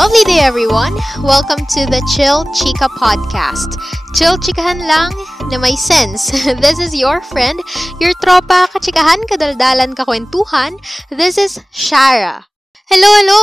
Lovely day everyone! Welcome to the Chill Chica podcast. Chill chikahan lang na may sense. This is your friend, your tropa, kachikahan, kadaldalan, kakwentuhan. This is Shara. Hello, hello!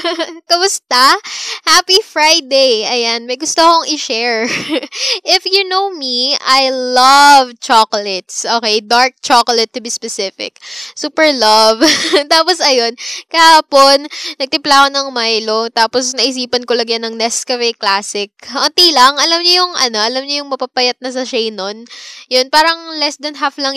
Kamusta? Happy Friday! Ayan, may gusto akong i-share. If you know me, I love chocolates. Okay, dark chocolate to be specific. Super love. tapos, ayun, kahapon, nagtimpla ako ng Milo, tapos naisipan ko lagyan ng Nescafe Classic. Unti lang, alam niyo yung, ano, alam niyo yung mapapayat na sa nun? Yun, parang less than half lang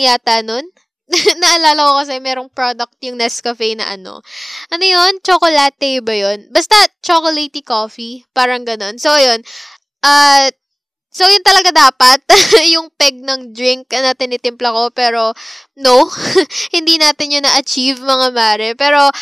yata nun. naalala ko kasi merong product yung Nescafe na ano. Ano yun? Chocolate ba yun? Basta chocolatey coffee. Parang ganun. So, yun. Uh, so, yun talaga dapat. yung peg ng drink na tinitimpla ko. Pero, no. hindi natin yun na-achieve, mga mare. Pero,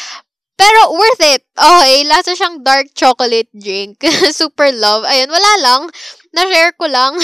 pero worth it. Okay, lasa siyang dark chocolate drink. Super love. Ayun, wala lang. Na-share ko lang.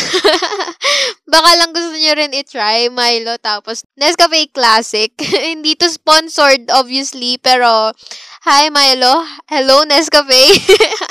Baka lang gusto niyo rin i-try Milo tapos Nescafe Classic. Hindi to sponsored obviously, pero hi Milo. Hello Nescafe.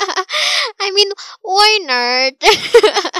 I mean, why not?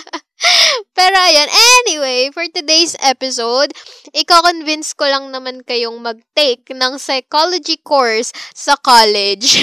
Pero ayan, anyway, for today's episode, iko-convince ko lang naman kayong mag-take ng psychology course sa college.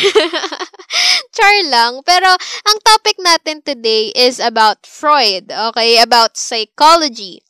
Char lang. Pero ang topic natin today is about Freud, okay? About psychology.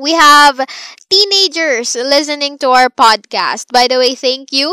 We have teenagers listening to our podcast. By the way, thank you.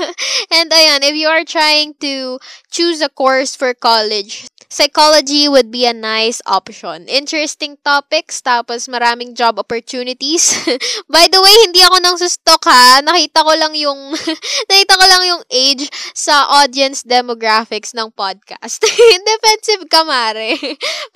and ayan, if you are trying to choose a course for college, psychology would be a nice option. Interesting topics, tapos maraming job opportunities. By the way, hindi ako nang sustok ha. Nakita ko lang yung, nakita ko lang yung age sa audience demographics ng podcast. Defensive ka, mare.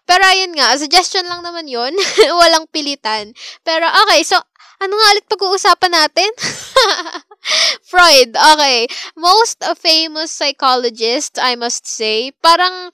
Pero ayun nga, suggestion lang naman yon Walang pilitan. Pero okay, so, ano nga ulit pag-uusapan natin? Freud, okay. Most famous psychologist, I must say. Parang,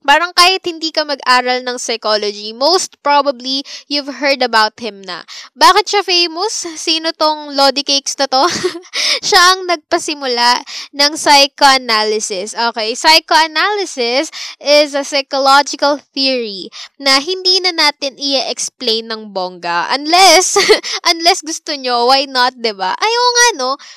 Parang kahit hindi ka mag-aral ng psychology, most probably you've heard about him na. Bakit siya famous? Sino tong Lodi Cakes na to? siya ang nagpasimula ng psychoanalysis. Okay, psychoanalysis is a psychological theory na hindi na natin i-explain ng bongga. Unless, unless gusto nyo, why not, ba diba? Ayaw nga, no?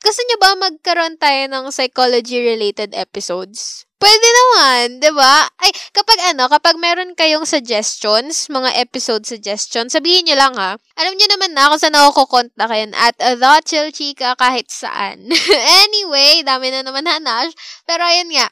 Gusto nyo ba magkaroon tayo ng psychology-related episodes? Pwede naman, 'di ba? Ay, kapag ano, kapag meron kayong suggestions, mga episode suggestions, sabihin niyo lang ha. Alam niyo naman na ako kukontakin at The Chill Chica kahit saan. anyway, dami na naman hanash. Pero ayun nga,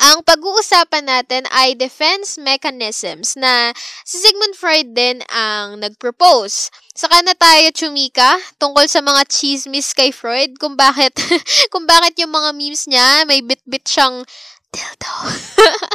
ang pag-uusapan natin ay defense mechanisms na si Sigmund Freud din ang nag-propose. Saka na tayo chumika tungkol sa mga chismis kay Freud kung bakit kung bakit yung mga memes niya may bit-bit siyang dildo.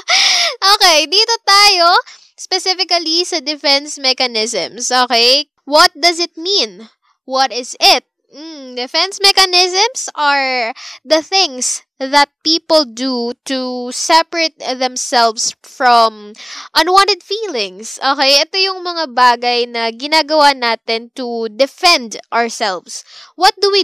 okay, dito tayo specifically sa defense mechanisms. Okay? What does it mean? What is it? Mm, defense mechanisms are the things that people do to separate themselves from unwanted feelings. Okay, ito yung mga bagay na ginagawa natin to defend ourselves. What do we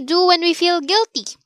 do when we feel guilty?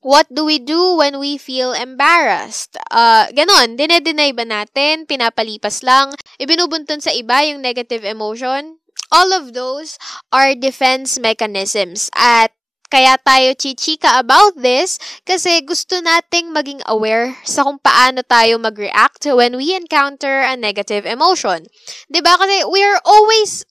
What do we do when we feel embarrassed? Uh, ganon, dinedeny ba natin? Pinapalipas lang? Ibinubuntun sa iba yung negative emotion? All of those are defense mechanisms. At kaya tayo chichika about this kasi gusto nating maging aware sa kung paano tayo mag-react when we encounter a negative emotion. ba diba? Kasi we're always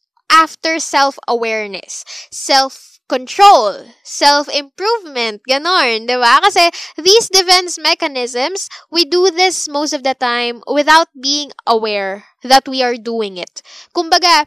after self-awareness, self control, self-improvement, ganon, di ba? Kasi these defense mechanisms, we do this most of the time without being aware that we are doing it. Kumbaga,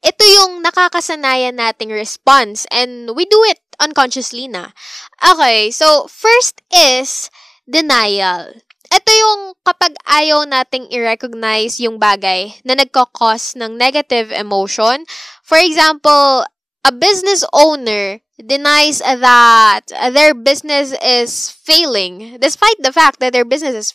ito yung nakakasanayan nating response and we do it unconsciously na. Okay, so first is denial. Ito yung kapag ayaw nating i-recognize yung bagay na nagkakos ng negative emotion. For example, a business owner denies that their business is failing despite the fact that their business is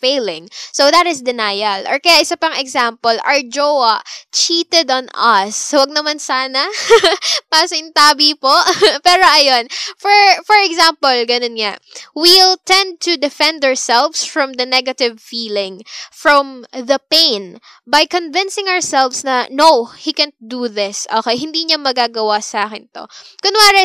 failing. So that is denial. Or kaya isa pang example, our jowa cheated on us. So wag naman sana pasintabi po. Pero ayun, for for example, ganun nga. We'll tend to defend ourselves from the negative feeling, from the pain by convincing ourselves na no, he can't do this. Okay, hindi niya magagawa sa akin to. Kunwari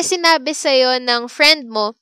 sinabi sa ng friend mo,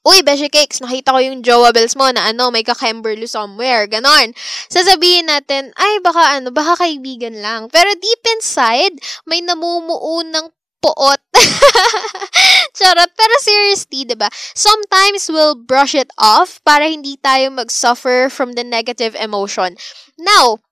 Uy, Beshi Cakes, nakita ko yung Jowa mo na ano, may ka-Kimberly somewhere. Ganon. Sasabihin natin, ay, baka ano, baka kaibigan lang. Pero deep inside, may namumuo ng poot. Charot. Pero seriously, ba diba? Sometimes we'll brush it off para hindi tayo mag-suffer from the negative emotion. Now,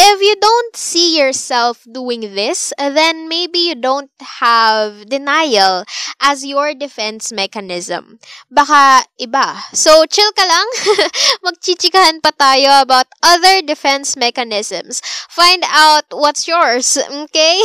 if you don't see yourself doing this, then maybe you don't have denial as your defense mechanism. Baka iba. So, chill ka lang. Magchichikahan pa tayo about other defense mechanisms. Find out what's yours, okay?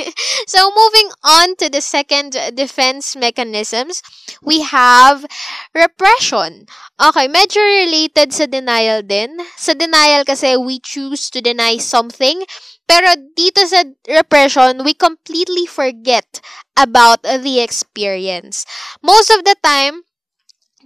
so, moving on to the second defense mechanisms, we have repression. Okay, medyo related sa denial din. Sa denial kasi we choose to deny something. Pero dito sa repression, we completely forget about the experience. Most of the time,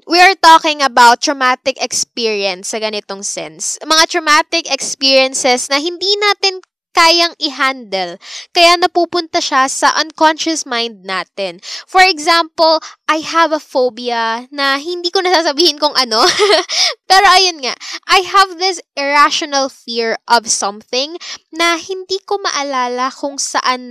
we are talking about traumatic experience sa ganitong sense. Mga traumatic experiences na hindi natin kayang i-handle. Kaya napupunta siya sa unconscious mind natin. For example, I have a phobia na hindi ko nasasabihin kung ano. Pero ayun nga, I have this irrational fear of something na hindi ko maalala kung saan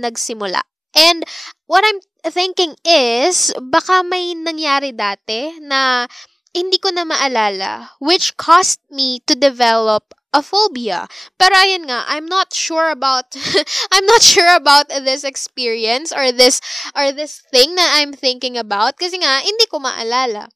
nagsimula. And what I'm thinking is, baka may nangyari dati na hindi ko na maalala, which caused me to develop a phobia. Pero ayun nga, I'm not sure about I'm not sure about this experience or this or this thing that I'm thinking about kasi nga hindi ko maalala.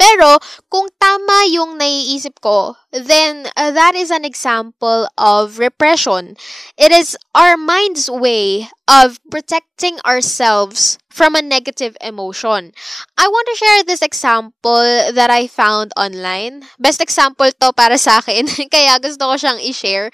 Pero, kung tama yung naiisip ko, then uh, that is an example of repression. It is our mind's way of protecting ourselves from a negative emotion. I want to share this example that I found online. Best example to para sa akin, kaya gusto ko siyang i-share.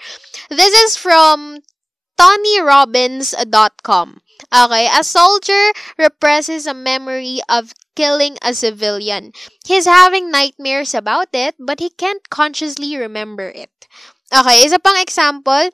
This is from TonyRobbins.com. Okay, a soldier represses a memory of killing a civilian. He's having nightmares about it, but he can't consciously remember it. Okay, isa pang example.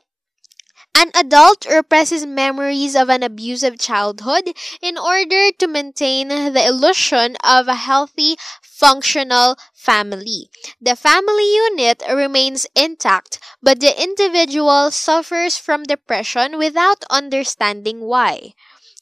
An adult represses memories of an abusive childhood in order to maintain the illusion of a healthy, functional family. The family unit remains intact, but the individual suffers from depression without understanding why.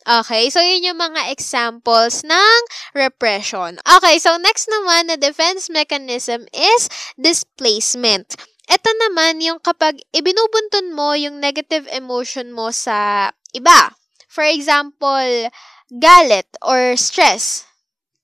Okay, so yun yung mga examples ng repression. Okay, so next naman na defense mechanism is displacement. Ito naman yung kapag ibinubuntun mo yung negative emotion mo sa iba. For example, galit or stress.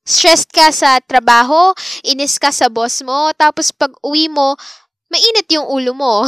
Stressed ka sa trabaho, inis ka sa boss mo, tapos pag uwi mo, mainit yung ulo mo.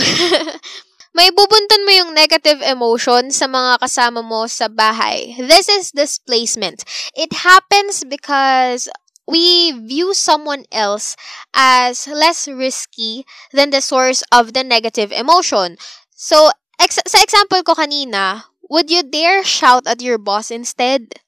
may bubuntun mo yung negative emotion sa mga kasama mo sa bahay. This is displacement. It happens because we view someone else as less risky than the source of the negative emotion. So, ex- sa example ko kanina, would you dare shout at your boss instead?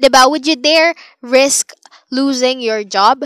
Diba? Would you dare risk losing your job?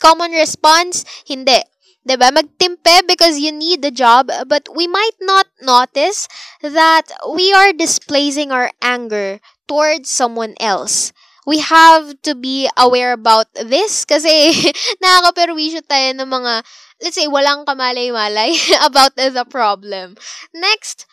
Common response, hindi. 'di ba? Magtimpe because you need the job, but we might not notice that we are displacing our anger towards someone else. We have to be aware about this kasi nakakaperwisyo tayo ng mga, let's say, walang kamalay-malay about the problem. Next,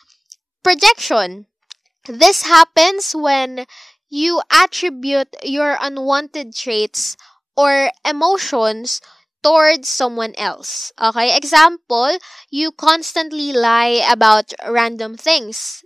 projection. This happens when you attribute your unwanted traits or emotions towards someone else. Okay? Example, you constantly lie about random things.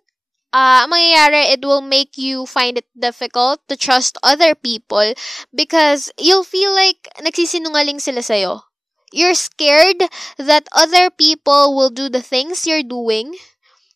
Uh, mangyayari, it will make you find it difficult to trust other people because you'll feel like nagsisinungaling sila sa'yo. You're scared that other people will do the things you're doing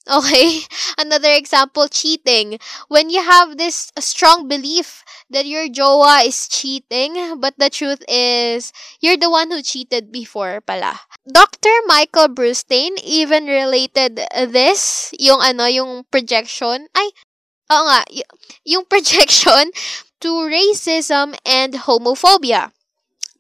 Okay? Another example, cheating. When you have this strong belief that your jowa is cheating, but the truth is, you're the one who cheated before pala. Dr. Michael Brustein even related this, yung ano, yung projection. Ay, oo nga, y- yung projection to racism and homophobia.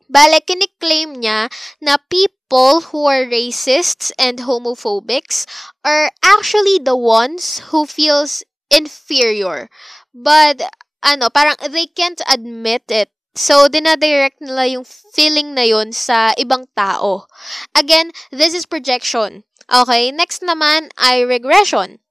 Bale, kiniklaim niya na people who are racists and homophobics are actually the ones who feels inferior. But, ano, parang they can't admit it. So, dinadirect nila yung feeling na yun sa ibang tao. Again, this is projection. Okay, next naman ay regression.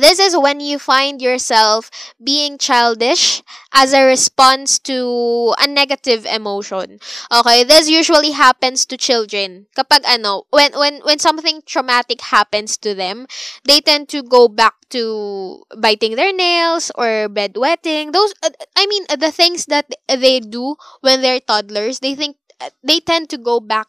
This is when you find yourself being childish as a response to a negative emotion. Okay, this usually happens to children. Kapag ano, when when when something traumatic happens to them, they tend to go back to biting their nails or bedwetting. Those uh, I mean the things that they do when they're toddlers, they think they tend to go back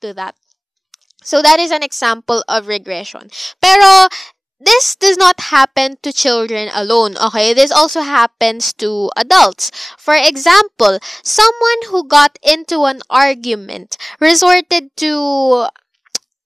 to that. So that is an example of regression. Pero this does not happen to children alone, okay? This also happens to adults. For example, someone who got into an argument resorted to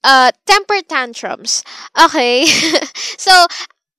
uh, temper tantrums. Okay? so,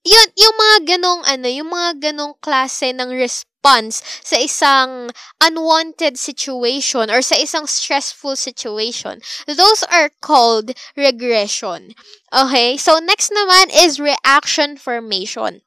yun, yung mga ganong, ano, yung mga ganong klase ng response sa isang unwanted situation or sa isang stressful situation, those are called regression. Okay? So, next naman is reaction formation.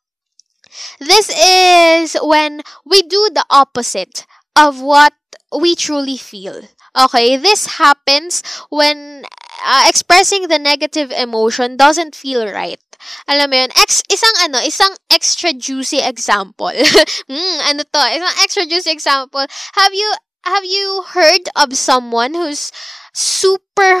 This is when we do the opposite of what we truly feel. Okay, this happens when uh, expressing the negative emotion doesn't feel right. Alam mo yun, ex, isang ano, isang extra juicy example. mm, ano to? Isang extra juicy example. Have you have you heard of someone who's super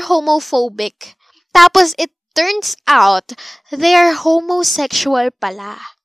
homophobic? Tapos it turns out they're homosexual pala.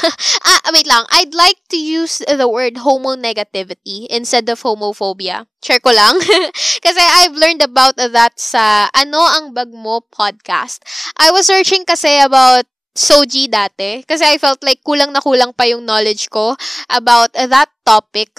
ah, wait lang. I'd like to use the word homonegativity instead of homophobia. Share ko lang. kasi I've learned about that sa Ano Ang Bag Mo podcast. I was searching kasi about Soji dati. Kasi I felt like kulang na kulang pa yung knowledge ko about that topic.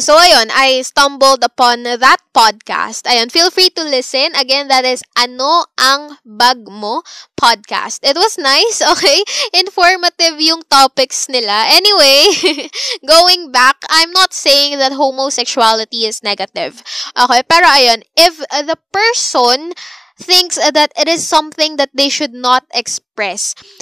So, ayun, I stumbled upon that podcast. Ayun, feel free to listen. Again, that is Ano Ang Bag Mo podcast. It was nice, okay? Informative yung topics nila. Anyway, going back, I'm not saying that homosexuality is negative. Okay, pero ayun, if the person thinks that it is something that they should not express,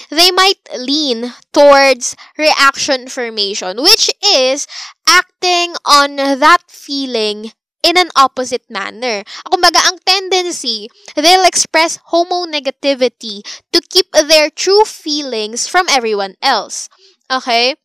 they might lean towards reaction formation, which is acting on that feeling in an opposite manner. Kumbaga, ang tendency, they'll express homonegativity to keep their true feelings from everyone else. Okay?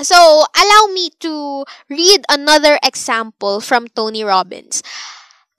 So, allow me to read another example from Tony Robbins.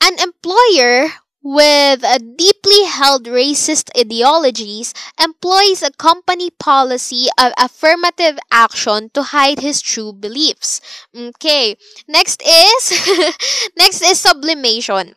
An employer with deeply held racist ideologies employs a company policy of affirmative action to hide his true beliefs. Okay. Next is next is sublimation.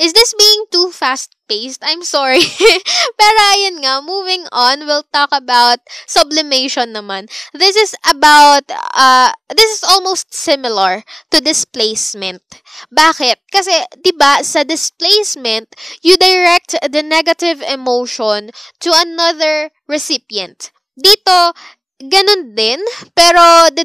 Is this being too fast-paced? I'm sorry. Pero ayun nga, moving on, we'll talk about sublimation naman. This is about, uh, this is almost similar to displacement. Bakit? Kasi, di ba sa displacement, you direct the negative emotion to another recipient. Dito, ganun din, pero the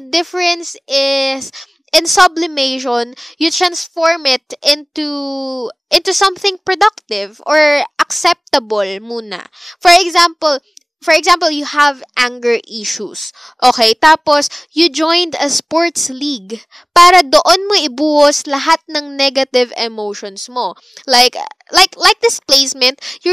difference is, in sublimation, you transform it into into something productive or acceptable muna. For example, for example, you have anger issues. Okay, tapos you joined a sports league para doon mo ibuhos lahat ng negative emotions mo. Like like like displacement, you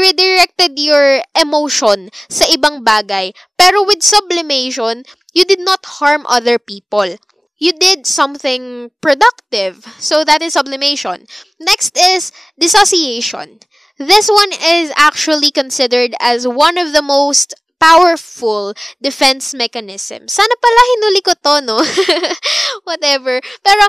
redirected your emotion sa ibang bagay. Pero with sublimation, you did not harm other people you did something productive. So that is sublimation. Next is dissociation. This one is actually considered as one of the most powerful defense mechanisms. Sana pala hinuli ko to, no? Whatever. Pero,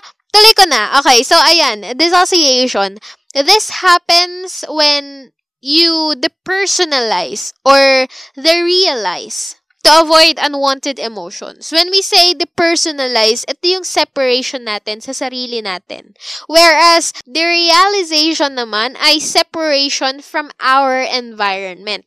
tuloy ko na. Okay, so ayan, dissociation. This happens when you depersonalize or realize to avoid unwanted emotions. When we say depersonalize, ito yung separation natin sa sarili natin. Whereas, the realization naman ay separation from our environment.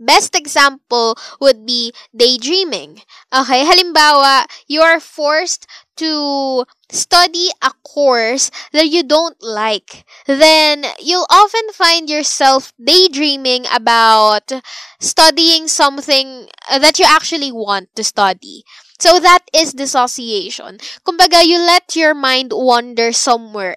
Best example would be daydreaming. Okay, halimbawa, you are forced to study a course that you don't like. Then you'll often find yourself daydreaming about studying something that you actually want to study. So that is dissociation. Kumbaga, you let your mind wander somewhere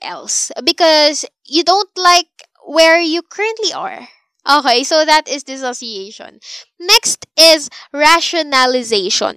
else because you don't like where you currently are. Okay, so that is dissociation. Next is rationalization.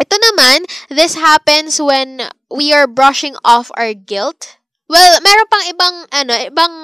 Ito naman, this happens when we are brushing off our guilt. Well, meron pang ibang ano, ibang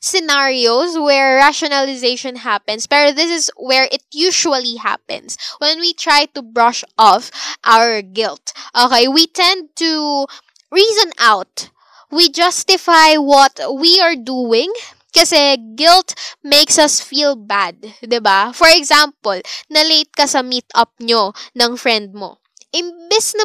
scenarios where rationalization happens, pero this is where it usually happens when we try to brush off our guilt. Okay, we tend to reason out. We justify what we are doing kasi guilt makes us feel bad, 'di ba? For example, na late ka sa meet up nyo ng friend mo. Imbes na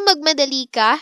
magmadali ka,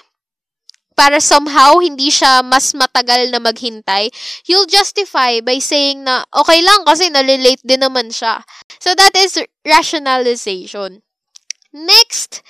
para somehow hindi siya mas matagal na maghintay, you'll justify by saying na okay lang kasi nalilate din naman siya. So that is rationalization. Next,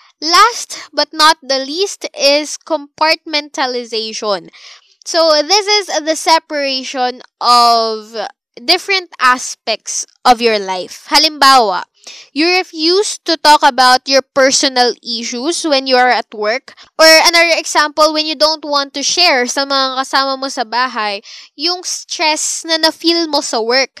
last but not the least is compartmentalization. So this is the separation of different aspects of your life. Halimbawa, you refuse to talk about your personal issues when you are at work. Or another example, when you don't want to share sa mga kasama mo sa bahay, yung stress na na-feel mo sa work.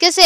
Kasi,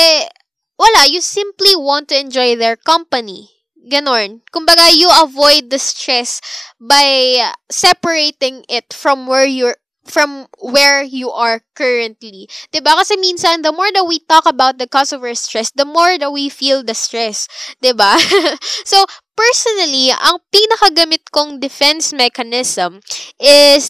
wala, you simply want to enjoy their company. Ganon. Kumbaga, you avoid the stress by separating it from where you're from where you are currently. 'Di ba? Kasi minsan the more that we talk about the cause of our stress, the more that we feel the stress, 'di ba? so, personally, ang pinakagamit kong defense mechanism is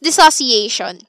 dissociation.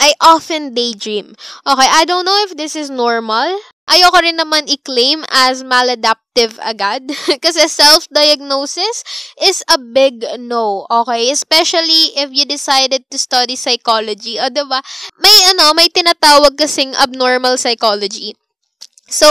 I often daydream. Okay, I don't know if this is normal. Ayoko rin naman i-claim as maladaptive agad. Kasi self-diagnosis is a big no. Okay? Especially if you decided to study psychology. O, diba? May, ano, may tinatawag kasing abnormal psychology. So,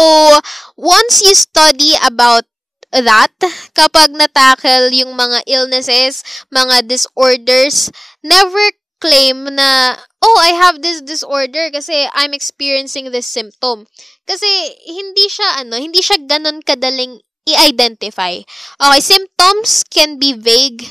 once you study about that, kapag natackle yung mga illnesses, mga disorders, never claim na, oh, I have this disorder kasi I'm experiencing this symptom. Kasi hindi siya, ano, hindi siya ganun kadaling i-identify. Okay, symptoms can be vague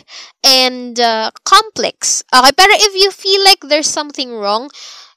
and uh, complex. Okay, pero if you feel like there's something wrong,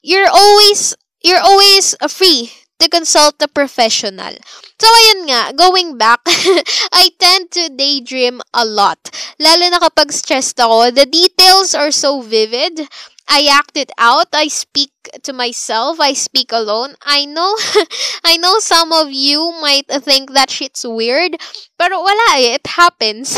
you're always, you're always uh, free to consult a professional. So, ayun nga, going back, I tend to daydream a lot. Lalo na kapag stressed ako, the details are so vivid. I act it out. I speak to myself. I speak alone. I know, I know some of you might think that shit's weird, pero wala eh. It happens.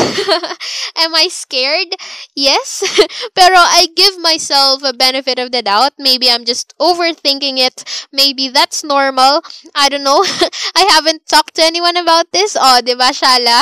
Am I scared? Yes. pero I give myself a benefit of the doubt. Maybe I'm just overthinking it. Maybe that's normal. I don't know. I haven't talked to anyone about this. Oh, di ba, Shala?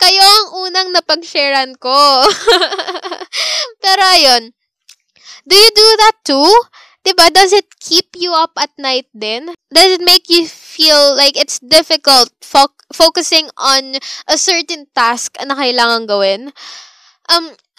Kayo ang unang napag-sharean ko. pero ayun. Do you do that too? Diba? Does it keep you up at night then? Does it make you feel like it's difficult fo- focusing on a certain task na kailangan gawin? Um,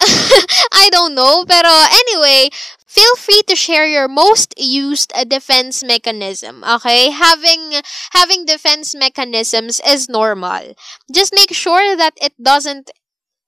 I don't know. Pero anyway, feel free to share your most used uh, defense mechanism. Okay? Having having defense mechanisms is normal. Just make sure that it doesn't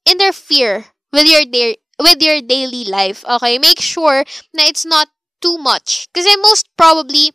interfere with your day with your daily life. Okay? Make sure na it's not too much. Kasi most probably,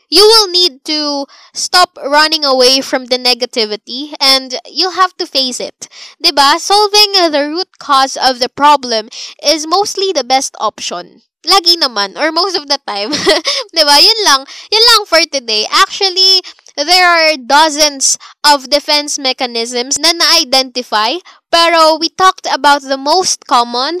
you will need to stop running away from the negativity and you'll have to face it. Diba? Solving the root cause of the problem is mostly the best option. Lagi naman, or most of the time. diba? Yun lang. Yun lang for today. Actually, there are dozens of defense mechanisms na na-identify pero we talked about the most common,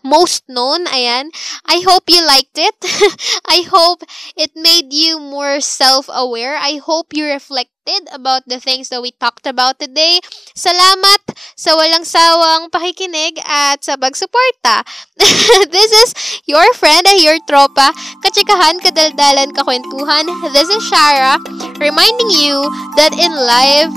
most known, ayan. I hope you liked it. I hope it made you more self-aware. I hope you reflected about the things that we talked about today. Salamat sa walang sawang pakikinig at sa pagsuporta. This is your friend, your tropa, katsikahan, kadaldalan, kakwentuhan. This is Shara, reminding you that in life,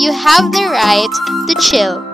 you have the right to chill.